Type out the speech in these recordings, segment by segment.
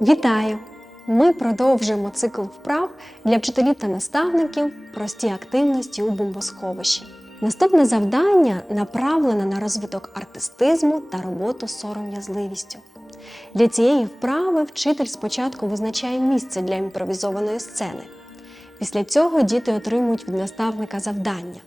Вітаю! Ми продовжуємо цикл вправ для вчителів та наставників прості активності у бомбосховищі. Наступне завдання направлене на розвиток артистизму та роботу з сором'язливістю. Для цієї вправи вчитель спочатку визначає місце для імпровізованої сцени. Після цього діти отримують від наставника завдання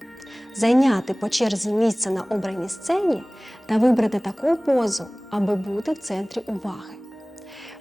зайняти по черзі місце на обраній сцені та вибрати таку позу, аби бути в центрі уваги.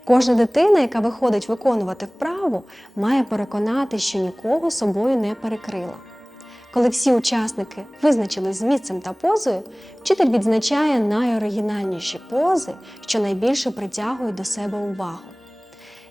Кожна дитина, яка виходить виконувати вправу, має переконати, що нікого собою не перекрила. Коли всі учасники визначились з місцем та позою, вчитель відзначає найоригінальніші пози, що найбільше притягують до себе увагу.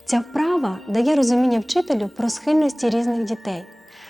Ця вправа дає розуміння вчителю про схильності різних дітей.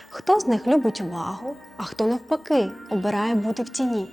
Хто з них любить увагу, а хто навпаки обирає бути в тіні.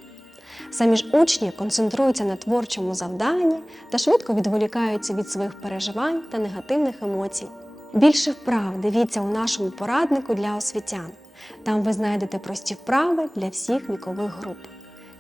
Самі ж учні концентруються на творчому завданні та швидко відволікаються від своїх переживань та негативних емоцій. Більше вправ дивіться у нашому пораднику для освітян. Там ви знайдете прості вправи для всіх вікових груп.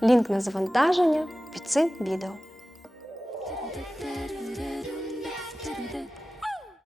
Лінк на завантаження під цим відео.